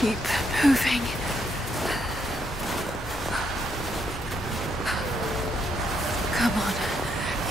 Keep moving. Come on.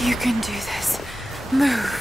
You can do this. Move.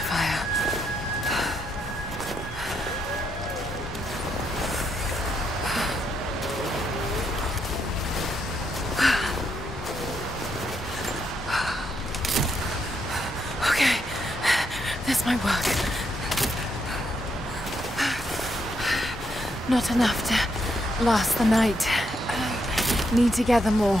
Enough to last the night. Um, need to gather more.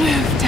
Move,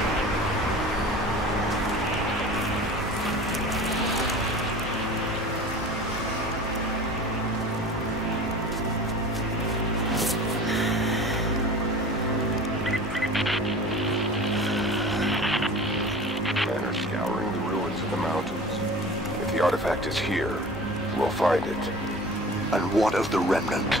And what of the remnant?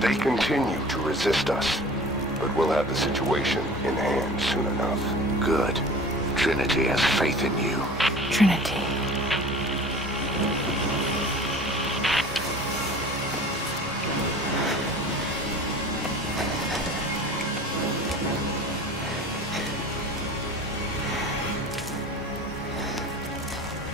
They continue to resist us, but we'll have the situation in hand soon enough. Good. Trinity has faith in you. Trinity.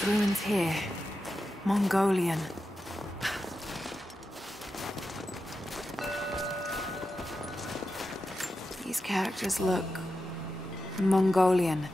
These ruins here. Mongolian. These characters look Mongolian,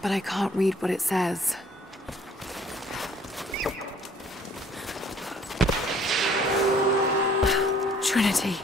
but I can't read what it says. Trinity.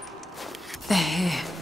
They're here.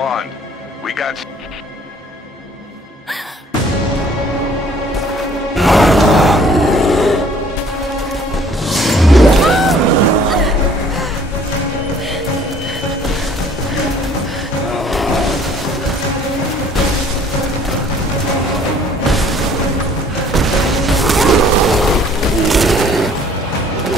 Respond. We got...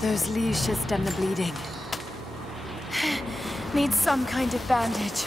Those leaves should stem the bleeding. Need some kind of bandage.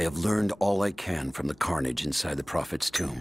I have learned all I can from the carnage inside the Prophet's tomb.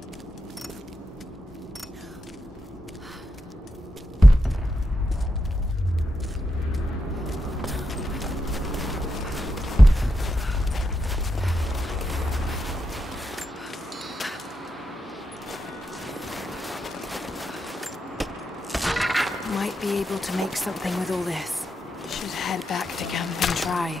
able to make something with all this. Should head back to camp and try.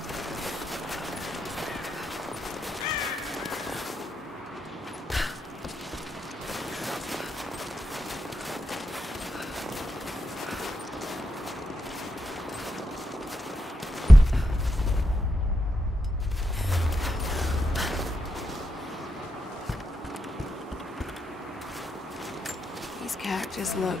Characters look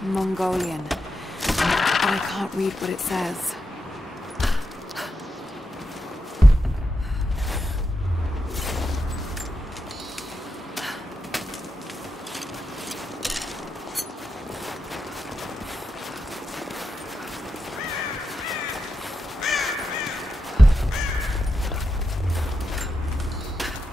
Mongolian, but I can't read what it says.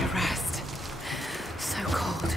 To rest. So cold,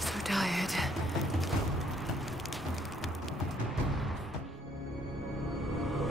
so tired.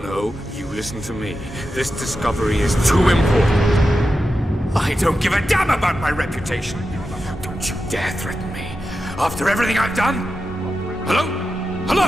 No, you listen to me. This discovery is too important. I don't give a damn about my reputation. Don't you dare threaten me. After everything I've done? Hello? Hello?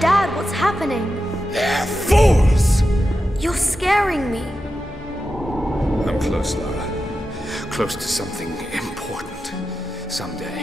Dad, what's happening? They're fools! You're scaring me. I'm close, Lara. Close to something important. Someday,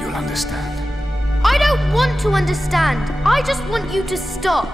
you'll understand. I don't want to understand. I just want you to stop.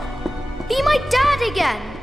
Be my dad again.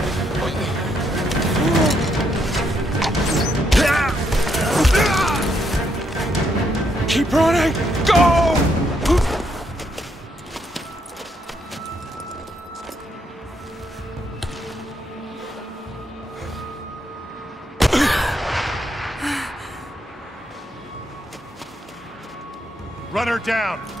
Down.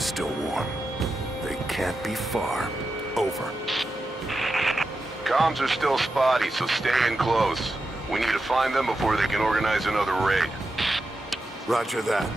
Was still warm. They can't be far. Over. Comms are still spotty, so stay in close. We need to find them before they can organize another raid. Roger that.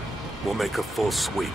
We'll make a full sweep.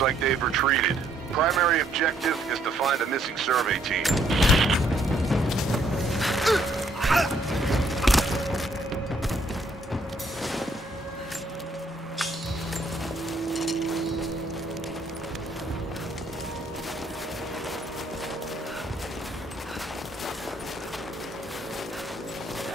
Looks like they've retreated. Primary objective is to find a missing survey team.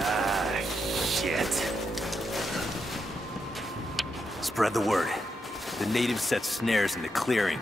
Ah, shit. Spread the word. Natives set snares in the clearing.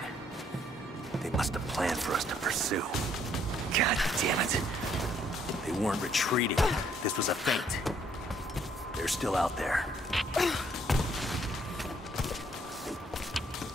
They must have planned for us to pursue. God damn it. They weren't retreating. This was a feint. They're still out there.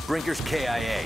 Brinker's KIA.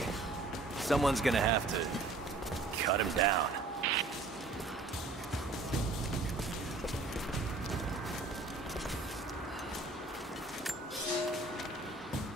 Someone's gonna have to cut him down.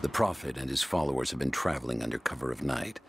The Prophet and his followers have been traveling under cover of night.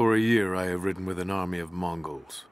For a year, I have ridden with an army of Mongols.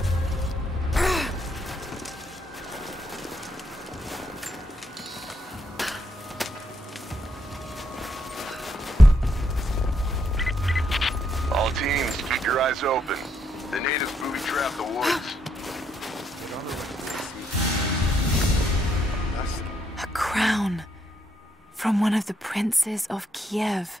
Of Kiev.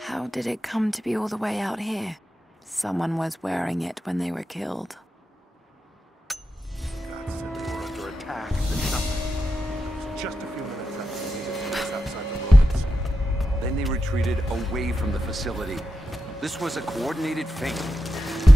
How did it come to be all the way out here? Someone was wearing it when they were killed. God said they were under attack, just a few minutes outside the ruins. Then they retreated away from the facility. This was a coordinated feint.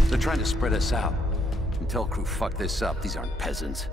They're trying to spread us out. Until crew fuck this up, these aren't peasants.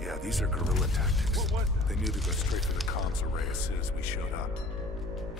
Yeah, these are guerrilla tactics. what They knew to go straight for the comms array as soon as we showed up.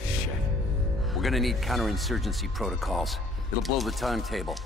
Shit. We're gonna need counterinsurgency protocols. It'll blow the timetable.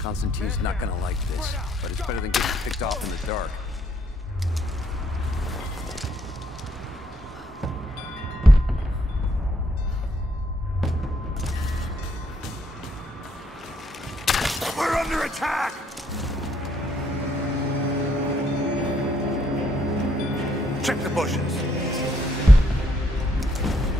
Constantine's not gonna like this, but it's better than getting picked off in the dark.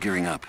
Gearing up.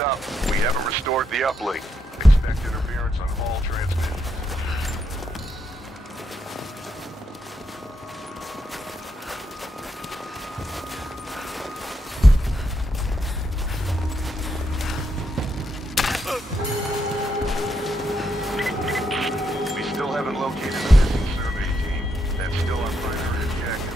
Up, we haven't restored the uplink. Expect interference on all transmissions.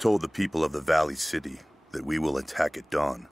Told the people of the Valley City that we will attack at dawn.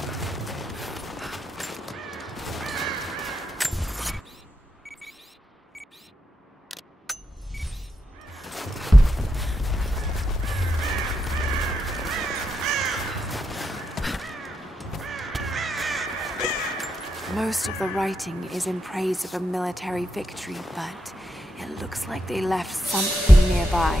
Most of the writing is in praise of a military victory, but it looks like they left something nearby.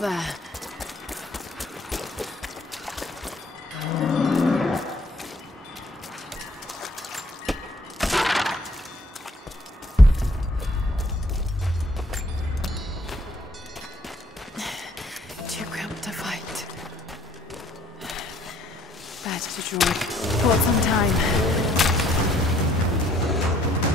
There.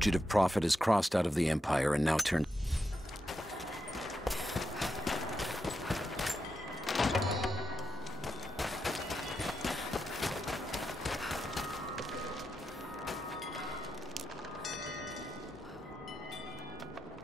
Fugitive prophet has crossed out of the Empire and now turned...